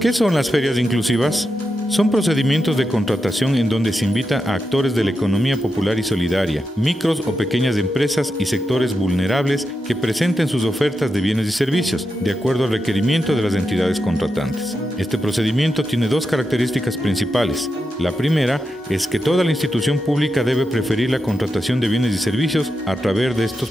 ¿Qué son las ferias inclusivas? Son procedimientos de contratación en donde se invita a actores de la economía popular y solidaria, micros o pequeñas empresas y sectores vulnerables que presenten sus ofertas de bienes y servicios, de acuerdo al requerimiento de las entidades contratantes. Este procedimiento tiene dos características principales. La primera es que toda la institución pública debe preferir la contratación de bienes y servicios a través de estos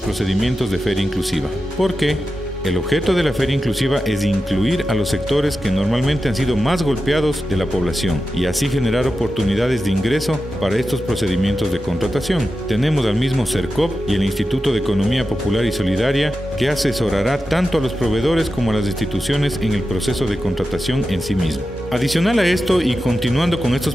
procedimientos de feria inclusiva. ¿Por qué? El objeto de la feria inclusiva es incluir a los sectores que normalmente han sido más golpeados de la población y así generar oportunidades de ingreso para estos procedimientos de contratación. Tenemos al mismo CERCOP y el Instituto de Economía Popular y Solidaria que asesorará tanto a los proveedores como a las instituciones en el proceso de contratación en sí mismo. Adicional a esto y continuando con estos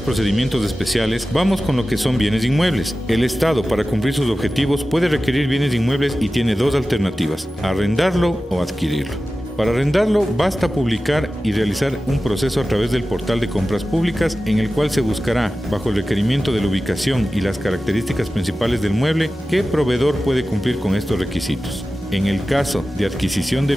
procedimientos especiales, vamos con lo que son bienes inmuebles. El Estado para cumplir sus objetivos puede requerir bienes inmuebles y tiene dos alternativas, arrendarlo o adquirirlo. Para arrendarlo basta publicar y realizar un proceso a través del portal de compras públicas en el cual se buscará, bajo el requerimiento de la ubicación y las características principales del mueble, qué proveedor puede cumplir con estos requisitos. En el caso de adquisición de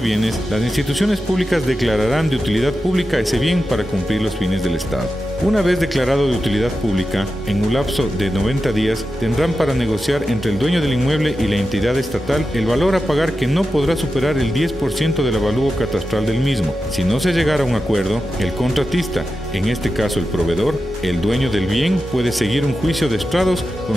bienes, las instituciones públicas declararán de utilidad pública ese bien para cumplir los fines del Estado. Una vez declarado de utilidad pública, en un lapso de 90 días tendrán para negociar entre el dueño del inmueble y la entidad estatal el valor a pagar que no podrá superar el 10% del avalúo catastral del mismo. Si no se llegara a un acuerdo, el contratista, en este caso el proveedor, el dueño del bien, puede seguir un juicio de estrados con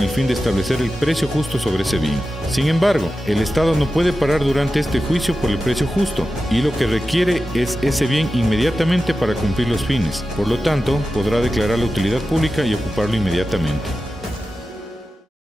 el fin de establecer el precio justo sobre ese bien. Sin embargo, el Estado no puede parar durante este juicio por el precio justo y lo que requiere es ese bien inmediatamente para cumplir los fines. Por lo tanto, declarar la utilidad pública y ocuparlo inmediatamente.